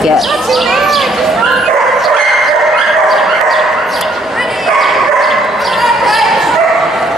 Not too bad. Just roll it.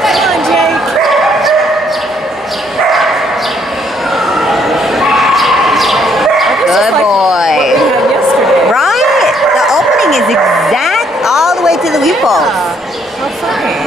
Come on, Good boy. We had yesterday. Right? The opening is exact all the way to the wheat balls. How funny.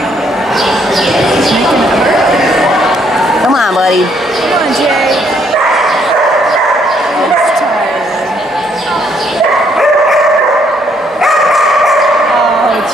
Making it work. Come on, buddy. Come on, Jake.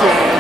Russell.